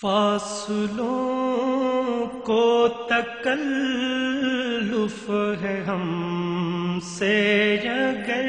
فاصلوں کو تکلف ہے ہم سے اگر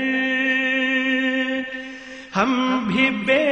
ہم بھی بے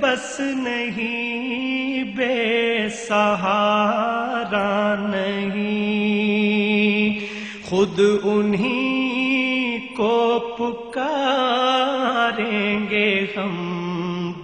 بس نہیں، بے سہارا نہیں۔ خود انہیں کو پکاریں گے ہم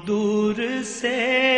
دور سے۔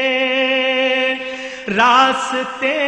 راستے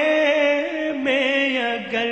میں اگر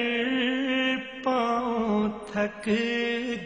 پاؤں تھک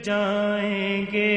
جائیں گے،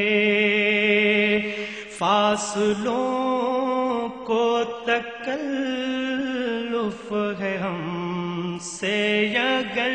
فاصلوں کو تکلف ہے ہم سے۔ اگر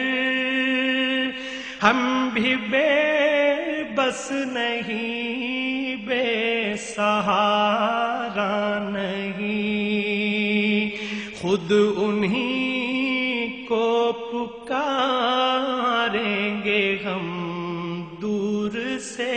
ہم بھی بے بس نہیں، بے سہارا نہیں خود انہیں کو پکاریں گے ہم دور سے۔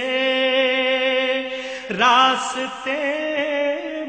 راستے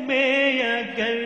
میں اگر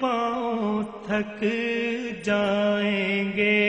پاؤں تھک جائیں گے۔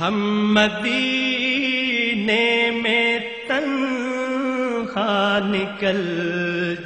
ہم مدینے میں تنہا نکل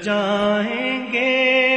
جائیں گے۔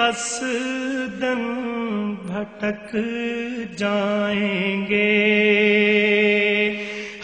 قصدن بھٹک جائیں گے۔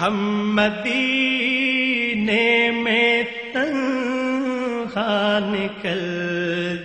ہم مدینے میں تنہا نکل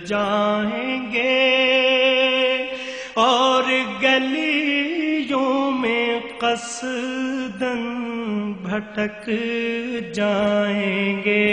جائیں گے اور گلیوں میں قصدن بھٹک جائیں گے۔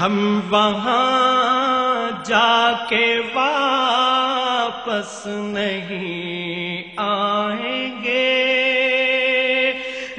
ہم وہاں جا کے واپس نہیں آئیں گے۔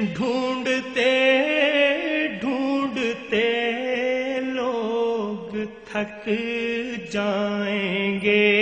ڈھونڈتے ڈھونڈتے لوگ تھک جائیں گے۔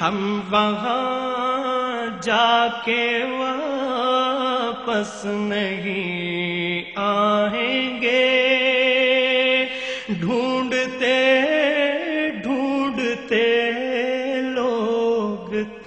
ہم وہاں جا کے واپس نہیں آئیں گے۔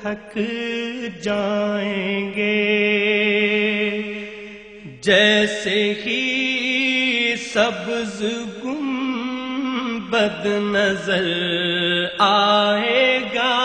تھک جائیں گے۔ جیسے ہی سبز گنبد نظر آئے گا،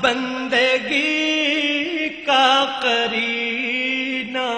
بندگی کا قرینہ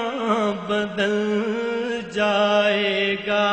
بدل جائے گا۔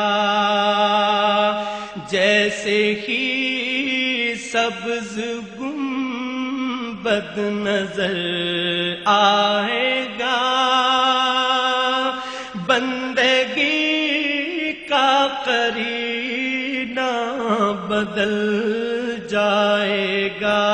جیسے ہی سبز گنبد نظر آئے گا۔ بندگی کا قرینہ بدل جائے گا۔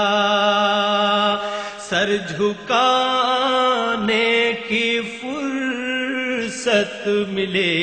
سر جھکانے کی فرصت ملے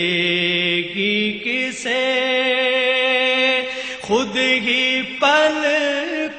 گی کسے؟ خود ہی پل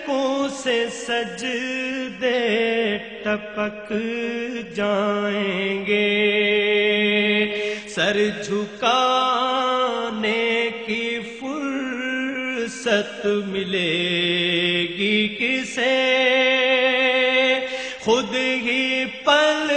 کو سے سج دے ٹپک جائیں گے۔ سر جھکانے کی فرصت ملے گی کسے۔ خود ہی پل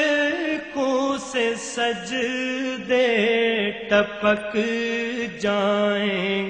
کو سے سج دے ٹپک جائیں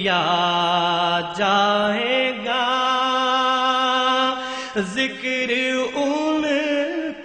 لیا جائے گا۔ ذکر ان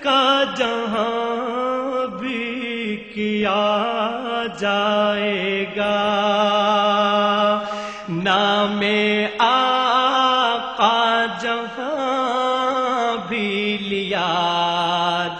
کا جہاں بھی کیا جائے گا۔ نام آقا جہاں بھی لیا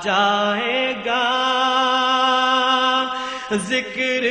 جائے گا۔ ذکر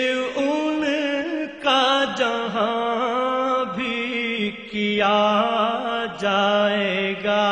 کیا جائے گا۔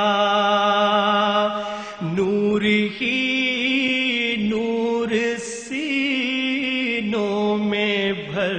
نور ہی نور سینوں میں بھر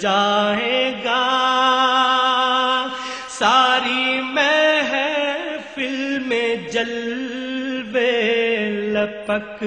جائے گا۔ ساری محفل میں جلوے لپک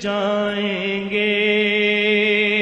جائیں گے۔